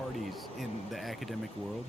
parties in the academic world,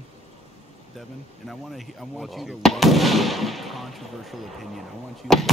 Devin, and I want to I want Well, you to love controversial opinion. I want you to. Yeah,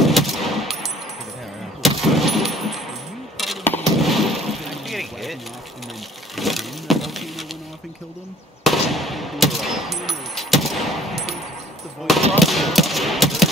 people, are you part of the I'm getting hit. off and then and then the volcano went off and killed him? Do you think the volcano-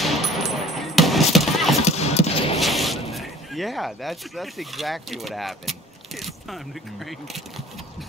Yeah, that's that's exactly what happened. It's time to Mm. crank.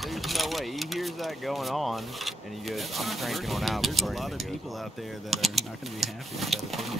There's no way. He hears that going on, and he goes, That's "I'm cranking working, one out." There's a lot of people on." out there that are not going to be happy with that opinion.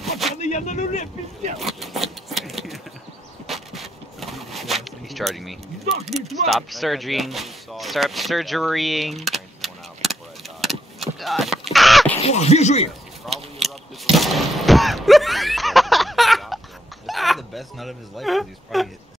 He's charging me. Like, Stop I surging. definitely saw it. Stop Yeah, surgerying. cranked one out before God. He probably erupted the- the best nut of his life because he's probably